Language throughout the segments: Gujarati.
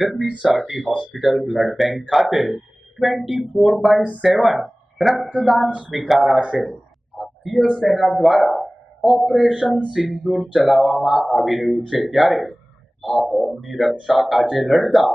ભાવનગરની Sir T hospital blood bank ખાતે ટ્વેન્ટી ફોર બાય સેવન રક્તદાન સ્વીકારાશે. ભારતીય સેના દ્વારા ઓપરેશન સિંદૂર ચલાવવામાં આવી રહ્યું છે ત્યારે આ હોમની રક્ષા કાજે લડતા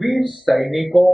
વીર સૈનિકો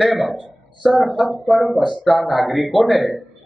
તેમજ સરહદ પર વસતા નાગરિકોને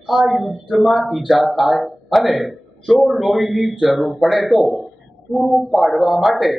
આ યુદ્ધમાં ઈજા થાય અને જો લોહીની જરૂર પડે તો પૂરું પાડવા માટે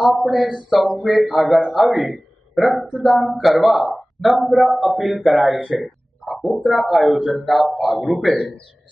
આપણે સૌએ આગળ આવી રક્તદાન કરવા નમ્ર અપીલ કરાય છે. આગોતરા આયોજનના ભાગરૂપે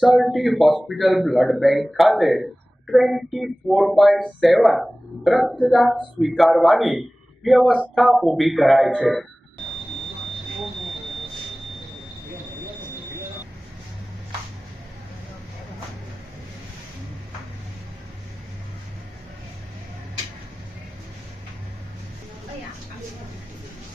Sir T hospital blood bank ખાતે ટ્વેન્ટી ફોર બાય સેવન રક્તદાન સ્વીકારવાની વ્યવસ્થા ઊભી કરાય છે.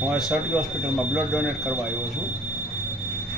હું આ સર્ટી હોસ્પિટલમાં બ્લડ ડોનેટ કરવા આવ્યો છું.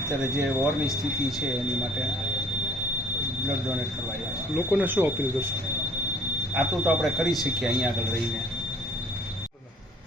અત્યારે જે વોરની સ્થિતિ છે, એની માટે બ્લડ ડોનેટ કરવા આવ્યા છું લોકોને શું અપીલ કરશો? આટલું તો આપણે કરી શકીએ અહીંયા આગળ રહીને.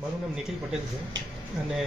મારું નામ નિખિલ પટેલ છે અને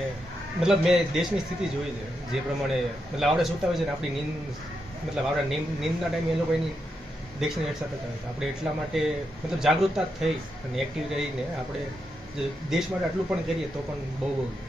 મતલબ મેં દેશની સ્થિતિ જોઈ છે, જે પ્રમાણે મતલબ આપણે સુતા હોય છે ને આપણી નીંદ, મતલબ નીંદ, નીંદના ટાઈમે એ લોકો એની દેશની રક્ષા થતા હોય તો આપણે એટલા માટે મતલબ જાગૃતતા થઈ અને એક્ટિવ રહીને આપણે દેશ માટે આટલું પણ કરીએ તો પણ બહુ બહુ